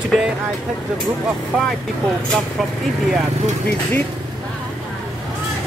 Today I take the group of five people come from India to visit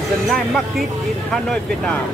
the night market in Hanoi, Vietnam.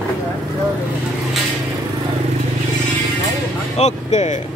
Okay.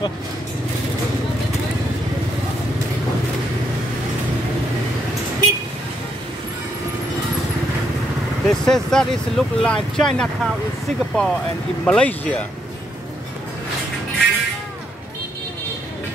They says that it look like Chinatown in Singapore and in Malaysia.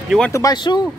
You want to buy shoe?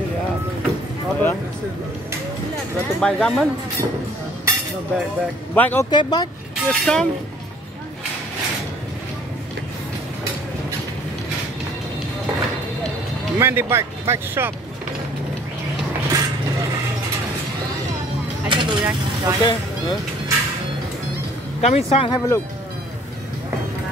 Yeah. You want to buy garment? No, back, back. Bag okay, bag? Just come. Mandy bike, bike shop. Tôi anh. Rồi. Okay. Yeah. Come inside, have a look.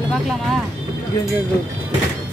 Lebak lah mah. Good, good, good.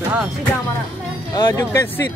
Ah, sit down. Uh, you can sit.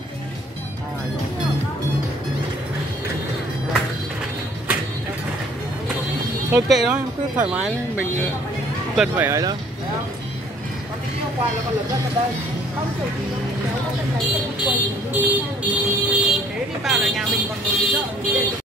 Thôi kệ nó, cứ thoải mái, mình ờ, cần phải ở đâu. Thế